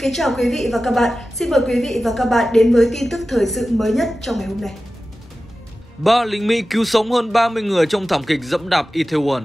kính chào quý vị và các bạn. Xin mời quý vị và các bạn đến với tin tức thời sự mới nhất trong ngày hôm nay. Ba lính Mỹ cứu sống hơn 30 người trong thảm kịch dẫm đạp Itaewon.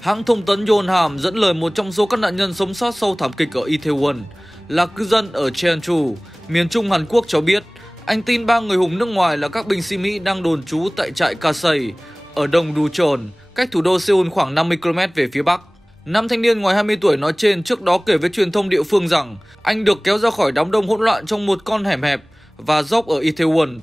Hãng thông tấn Yonhap dẫn lời một trong số các nạn nhân sống sót sau thảm kịch ở Itaewon là cư dân ở Jeonju, miền Trung Hàn Quốc cho biết anh tin ba người hùng nước ngoài là các binh sĩ Mỹ đang đồn trú tại trại Kasei ở đồng Ducheon, cách thủ đô Seoul khoảng 50 km về phía bắc. Nam thanh niên ngoài 20 tuổi nói trên trước đó kể với truyền thông địa phương rằng anh được kéo ra khỏi đám đông hỗn loạn trong một con hẻm hẹp và dốc ở Itaewon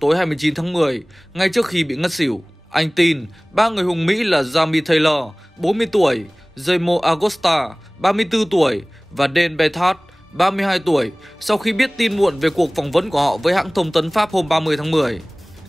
tối 29 tháng 10, ngay trước khi bị ngất xỉu. Anh tin ba người hùng Mỹ là Jamie Taylor, 40 tuổi, Jamo Agosta, 34 tuổi và Dan Bethard, 32 tuổi, sau khi biết tin muộn về cuộc phỏng vấn của họ với hãng thông tấn Pháp hôm 30 tháng 10.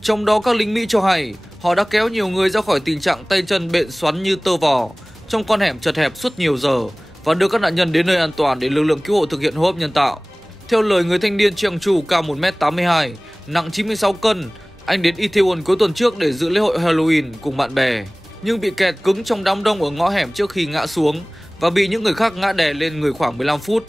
Trong đó các lính Mỹ cho hay họ đã kéo nhiều người ra khỏi tình trạng tay chân bện xoắn như tơ vò trong con hẻm chật hẹp suốt nhiều giờ và đưa các nạn nhân đến nơi an toàn để lực lượng cứu hộ thực hiện hô hấp nhân tạo. Theo lời người thanh niên Chiang Chu cao 1m82, nặng 96 cân, anh đến Itaewon cuối tuần trước để dự lễ hội Halloween cùng bạn bè, nhưng bị kẹt cứng trong đám đông ở ngõ hẻm trước khi ngã xuống và bị những người khác ngã đè lên người khoảng 15 phút.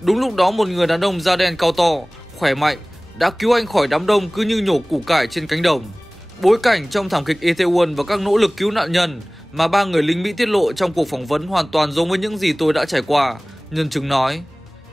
Đúng lúc đó một người đàn ông da đen cao to, khỏe mạnh đã cứu anh khỏi đám đông cứ như nhổ củ cải trên cánh đồng. Bối cảnh trong thảm kịch Itaewon và các nỗ lực cứu nạn nhân mà ba người lính Mỹ tiết lộ trong cuộc phỏng vấn hoàn toàn giống với những gì tôi đã trải qua, nhân chứng nói.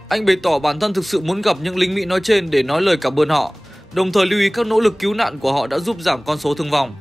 Anh bày tỏ bản thân thực sự muốn gặp những lính Mỹ nói trên để nói lời cảm ơn họ, đồng thời lưu ý các nỗ lực cứu nạn của họ đã giúp giảm con số thương vong.